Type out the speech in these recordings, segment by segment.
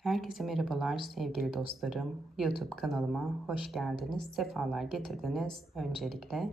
Herkese merhabalar sevgili dostlarım. YouTube kanalıma hoş geldiniz. Sefalar getirdiniz öncelikle.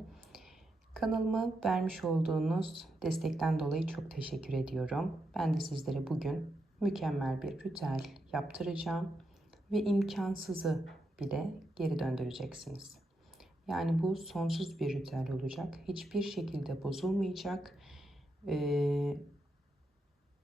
Kanalıma vermiş olduğunuz destekten dolayı çok teşekkür ediyorum. Ben de sizlere bugün mükemmel bir ritüel yaptıracağım ve imkansızı bile geri döndüreceksiniz. Yani bu sonsuz bir ritüel olacak. Hiçbir şekilde bozulmayacak. Ee,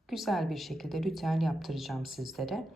güzel bir şekilde ritüel yaptıracağım sizlere.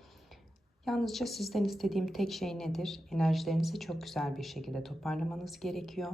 Yalnızca sizden istediğim tek şey nedir? Enerjilerinizi çok güzel bir şekilde toparlamanız gerekiyor.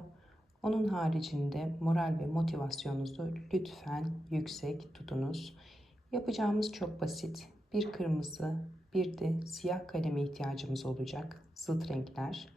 Onun haricinde moral ve motivasyonunuzu lütfen yüksek tutunuz. Yapacağımız çok basit. Bir kırmızı, bir de siyah kaleme ihtiyacımız olacak. Zıt renkler.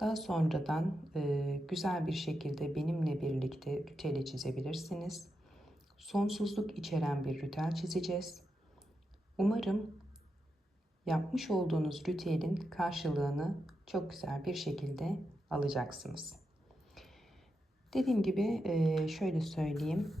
Daha sonradan e, güzel bir şekilde benimle birlikte ritüeli çizebilirsiniz. Sonsuzluk içeren bir ritüel çizeceğiz. Umarım yapmış olduğunuz ritüelin karşılığını çok güzel bir şekilde alacaksınız. Dediğim gibi e, şöyle söyleyeyim.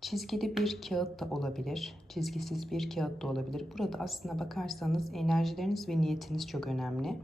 Çizgili bir kağıt da olabilir, çizgisiz bir kağıt da olabilir. Burada aslına bakarsanız enerjileriniz ve niyetiniz çok önemli.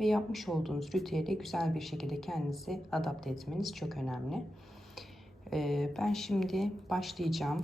Ve yapmış olduğunuz ritüele güzel bir şekilde kendinizi adapte etmeniz çok önemli. E, ben şimdi başlayacağım.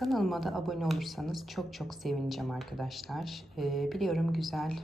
Kanalıma da abone olursanız çok çok sevineceğim arkadaşlar. Ee, biliyorum güzel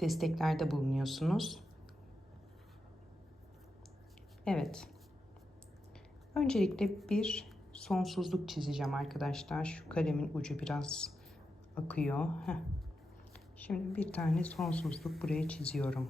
desteklerde bulunuyorsunuz. Evet. Öncelikle bir sonsuzluk çizeceğim arkadaşlar. Şu kalemin ucu biraz akıyor. Heh. Şimdi bir tane sonsuzluk buraya çiziyorum.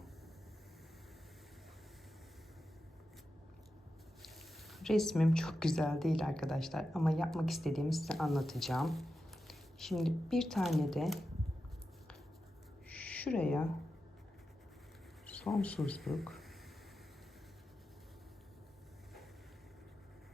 Resmim çok güzel değil arkadaşlar ama yapmak istediğimi size anlatacağım. Şimdi bir tane de şuraya sonsuzluk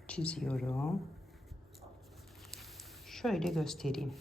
çiziyorum. Şöyle göstereyim.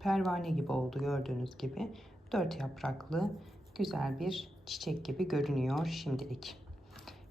Pervane gibi oldu gördüğünüz gibi. Dört yapraklı güzel bir çiçek gibi görünüyor şimdilik.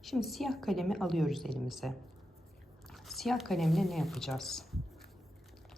Şimdi siyah kalemi alıyoruz elimize. Siyah kalemle ne yapacağız?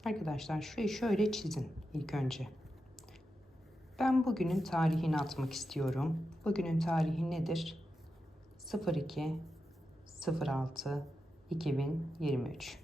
Arkadaşlar şurayı şöyle çizin ilk önce. Ben bugünün tarihini atmak istiyorum. Bugünün tarihi nedir? 02 06 2023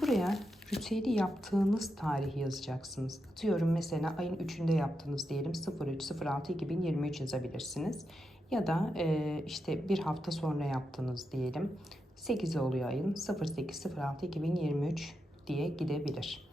Buraya ritüeli yaptığınız tarihi yazacaksınız. Atıyorum mesela ayın 3'ünde yaptınız diyelim 03.06.2023 yazabilirsiniz. Ya da e, işte bir hafta sonra yaptınız diyelim. 8'i oluyor ayın 08.06.2023 diye gidebilir.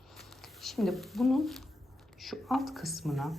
Şimdi bunun şu alt kısmına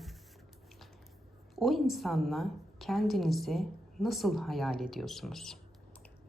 o insanla kendinizi nasıl hayal ediyorsunuz?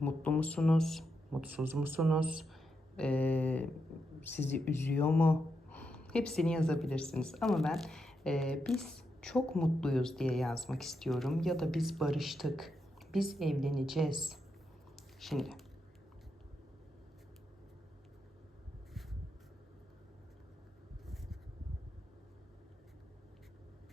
Mutlu musunuz? Mutsuz musunuz? e, sizi üzüyor mu? Hepsini yazabilirsiniz. Ama ben e, biz çok mutluyuz diye yazmak istiyorum. Ya da biz barıştık. Biz evleneceğiz. Şimdi.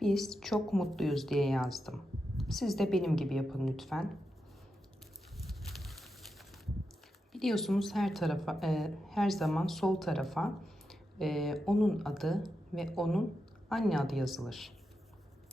Biz çok mutluyuz diye yazdım. Siz de benim gibi yapın lütfen. Biliyorsunuz her tarafa, e, her zaman sol tarafa e, onun adı ve onun anne adı yazılır.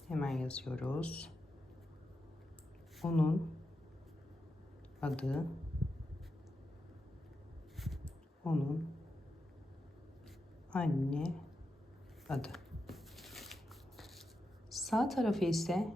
Hemen yazıyoruz. Onun adı, onun anne adı. Sağ tarafı ise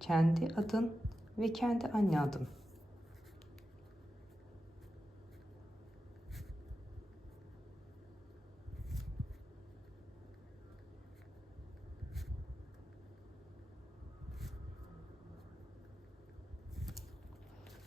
kendi adın ve kendi anne adın.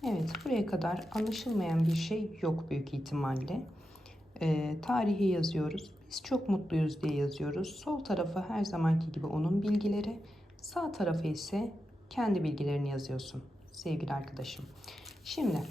Evet, buraya kadar anlaşılmayan bir şey yok büyük ihtimalle. Ee, tarihi yazıyoruz. Biz çok mutluyuz diye yazıyoruz. Sol tarafa her zamanki gibi onun bilgileri, sağ tarafa ise kendi bilgilerini yazıyorsun sevgili arkadaşım. Şimdi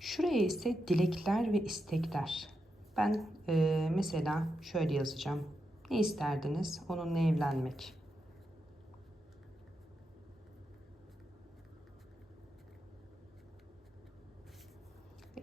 şuraya ise dilekler ve istekler. Ben e, mesela şöyle yazacağım. Ne isterdiniz? Onunla evlenmek.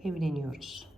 Evleniyoruz.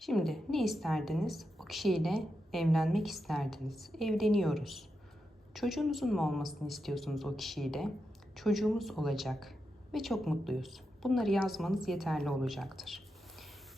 Şimdi ne isterdiniz? O kişiyle evlenmek isterdiniz. Evleniyoruz. Çocuğunuzun mu olmasını istiyorsunuz o kişiyle? Çocuğumuz olacak ve çok mutluyuz. Bunları yazmanız yeterli olacaktır.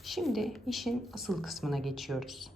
Şimdi işin asıl kısmına geçiyoruz.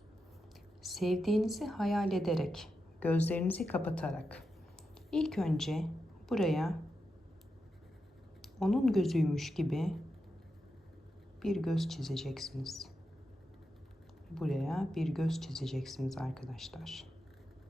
Sevdiğinizi hayal ederek, gözlerinizi kapatarak ilk önce buraya onun gözüymüş gibi bir göz çizeceksiniz buraya bir göz çizeceksiniz arkadaşlar.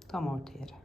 Tam orta yere.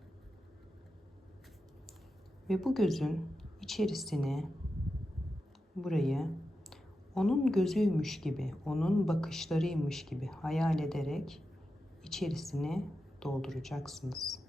Ve bu gözün içerisine burayı onun gözüymüş gibi, onun bakışlarıymış gibi hayal ederek içerisine dolduracaksınız.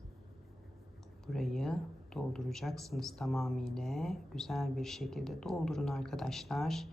Burayı dolduracaksınız tamamıyla. Güzel bir şekilde doldurun arkadaşlar.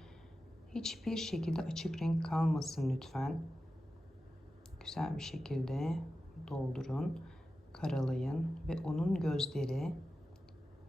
Hiçbir şekilde açık renk kalmasın lütfen güzel bir şekilde doldurun, karalayın ve onun gözleri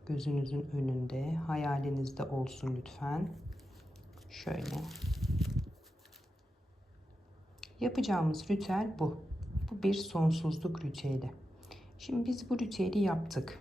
gözünüzün önünde, hayalinizde olsun lütfen. Şöyle. Yapacağımız ritüel bu. Bu bir sonsuzluk ritüeli. Şimdi biz bu ritüeli yaptık.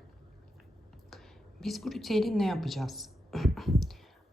Biz bu ritüeli ne yapacağız?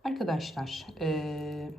Arkadaşlar, ee,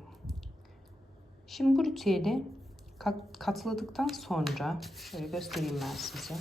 şimdi bu ritüeli katladıktan sonra şöyle göstereyim ben size.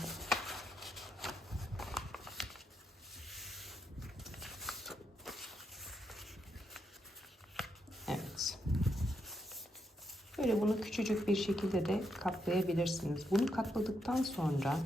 Evet. Böyle bunu küçücük bir şekilde de katlayabilirsiniz. Bunu katladıktan sonra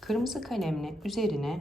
kırmızı kalemle üzerine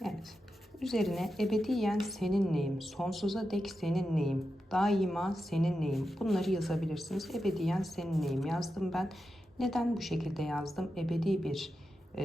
Evet. Üzerine ebediyen seninleyim, sonsuza dek seninleyim, daima seninleyim. Bunları yazabilirsiniz. Ebediyen seninleyim yazdım ben. Neden bu şekilde yazdım? Ebedi bir e,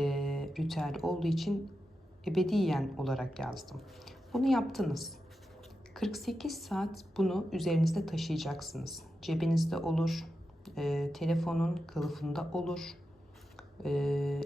ritüel olduğu için ebediyen olarak yazdım. Bunu yaptınız. 48 saat bunu üzerinizde taşıyacaksınız. Cebinizde olur, e, telefonun kılıfında olur, e,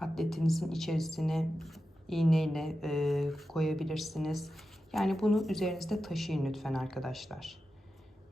atletinizin içerisine iğneyle e, koyabilirsiniz. Yani bunu üzerinizde taşıyın lütfen arkadaşlar.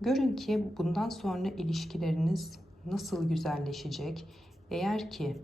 Görün ki bundan sonra ilişkileriniz nasıl güzelleşecek. Eğer ki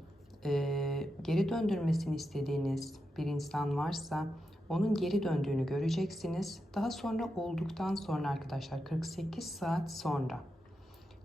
e, geri döndürmesini istediğiniz bir insan varsa onun geri döndüğünü göreceksiniz. Daha sonra olduktan sonra arkadaşlar 48 saat sonra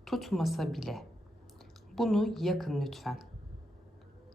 tutmasa bile bunu yakın lütfen.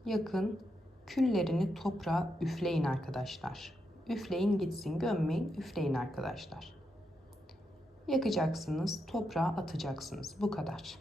Yakın Küllerini toprağa üfleyin arkadaşlar. Üfleyin gitsin, gömmeyin, üfleyin arkadaşlar. Yakacaksınız, toprağa atacaksınız. Bu kadar.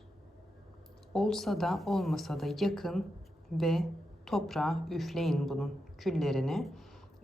Olsa da olmasa da yakın ve toprağa üfleyin bunun küllerini.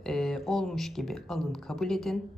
Ee, olmuş gibi alın, kabul edin.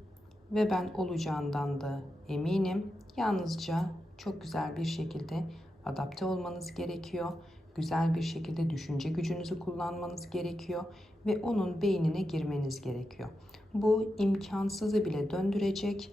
Ve ben olacağından da eminim. Yalnızca çok güzel bir şekilde adapte olmanız gerekiyor güzel bir şekilde düşünce gücünüzü kullanmanız gerekiyor ve onun beynine girmeniz gerekiyor. Bu imkansızı bile döndürecek.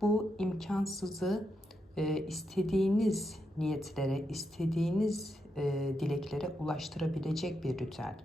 Bu imkansızı e, istediğiniz niyetlere, istediğiniz e, dileklere ulaştırabilecek bir ritüel.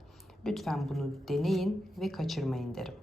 Lütfen bunu deneyin ve kaçırmayın derim.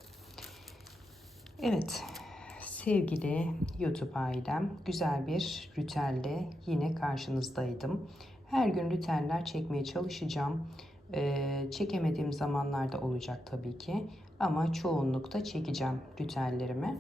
Evet, sevgili YouTube ailem, güzel bir ritüelle yine karşınızdaydım. Her gün ritüeller çekmeye çalışacağım. Ee, çekemediğim zamanlarda olacak tabii ki. Ama çoğunlukta çekeceğim ritüellerimi.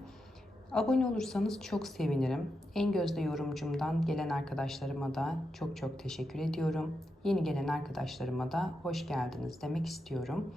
Abone olursanız çok sevinirim. En gözde yorumcumdan gelen arkadaşlarıma da çok çok teşekkür ediyorum. Yeni gelen arkadaşlarıma da hoş geldiniz demek istiyorum.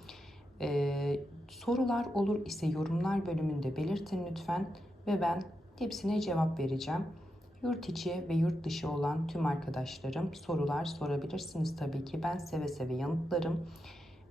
Ee, sorular olur ise yorumlar bölümünde belirtin lütfen ve ben hepsine cevap vereceğim. Yurt içi ve yurt dışı olan tüm arkadaşlarım sorular sorabilirsiniz tabii ki. Ben seve seve yanıtlarım.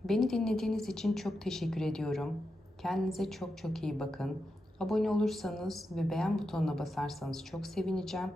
Beni dinlediğiniz için çok teşekkür ediyorum. Kendinize çok çok iyi bakın. Abone olursanız ve beğen butonuna basarsanız çok sevineceğim.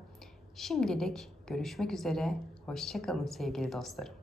Şimdilik görüşmek üzere. Hoşçakalın sevgili dostlarım.